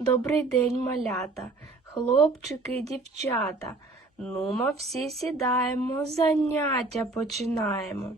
Добрий день, малята, хлопчики дівчата. Нума всі сідаємо, заняття починаємо.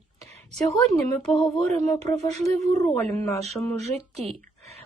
Сьогодні ми поговоримо про важливу роль в нашому житті,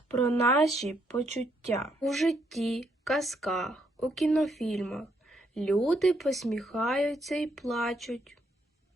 про наші почуття. У житті, казках, у кінофільмах люди посміхаються і плачуть,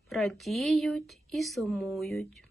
радіють і сумують.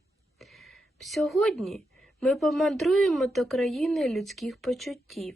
Сьогодні ми помандруємо до країни людських почуттів.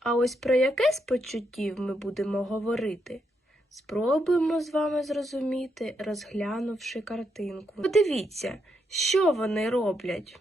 А ось про яке з почуттів ми будемо говорити? Спробуємо з вами зрозуміти, розглянувши картинку. Подивіться, що вони роблять.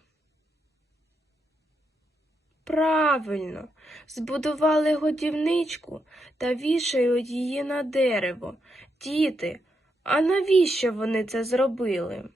Правильно, збудували годівничку та вішають її на дерево. Діти, а навіщо вони це зробили?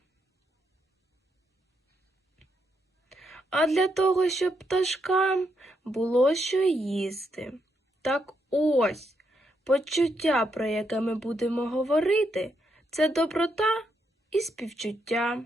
А для того, щоб пташкам було що їсти. Так ось, почуття, про яке ми будемо говорити, це доброта і співчуття.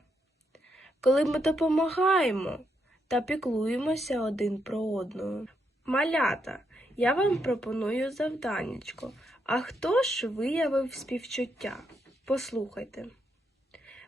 Коли ми допомагаємо та піклуємося один про одного. Малята, я вам пропоную завданнячко. А хто ж виявив співчуття? Послухайте.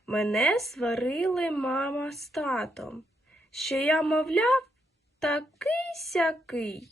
Мене сварили мама з татом що я, мовляв, такий сякий,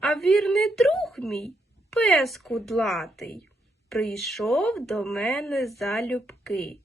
а вірний друг мій, пес кудлатий, прийшов до мене залюбки,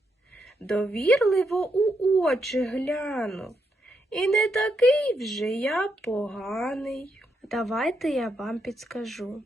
довірливо у очі глянув, і не такий вже я поганий. Давайте я вам підскажу.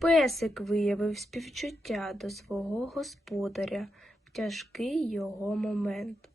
Песик виявив співчуття до свого господаря в тяжкий його момент.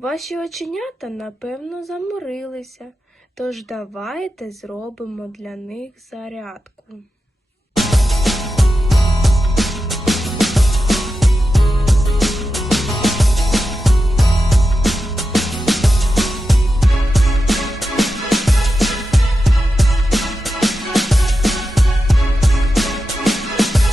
Ваші оченята, напевно, заморилися, тож давайте зробимо для них зарядку.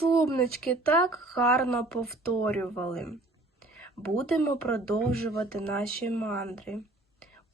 Розумнички так гарно повторювали. Будемо продовжувати наші мандри.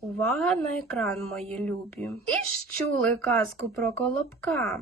Увага на екран, мої любі. І ж чули казку про колобка.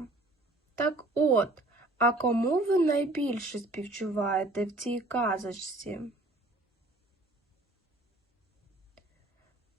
Так от, а кому ви найбільше співчуваєте в цій казочці?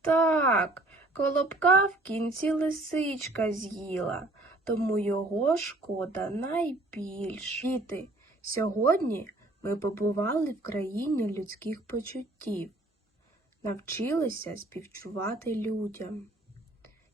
Так, колобка в кінці лисичка з'їла, тому його шкода найбільше. Діти, сьогодні ми побували в країні людських почуттів, навчилися співчувати людям.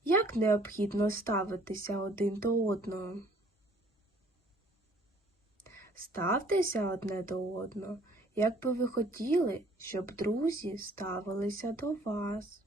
Як необхідно ставитися один до одного? Ставтеся одне до одного, як би ви хотіли, щоб друзі ставилися до вас.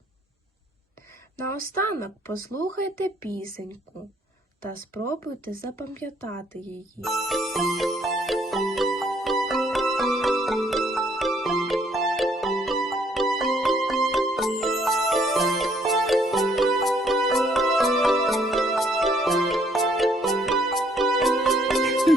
Наостанок послухайте пісеньку та спробуйте запам'ятати її.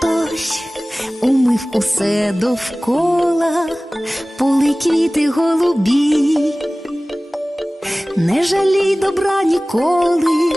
Дощ умив усе довкола, поли квіти голубі, не жалій добра ніколи,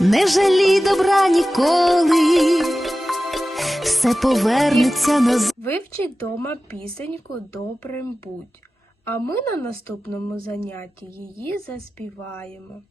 не жалій добра ніколи, все повернеться назад. Вивчи дома пісеньку Добрим будь, а ми на наступному занятті її заспіваємо.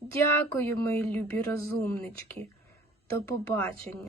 Дякую, мої любі розумнички. До побачення!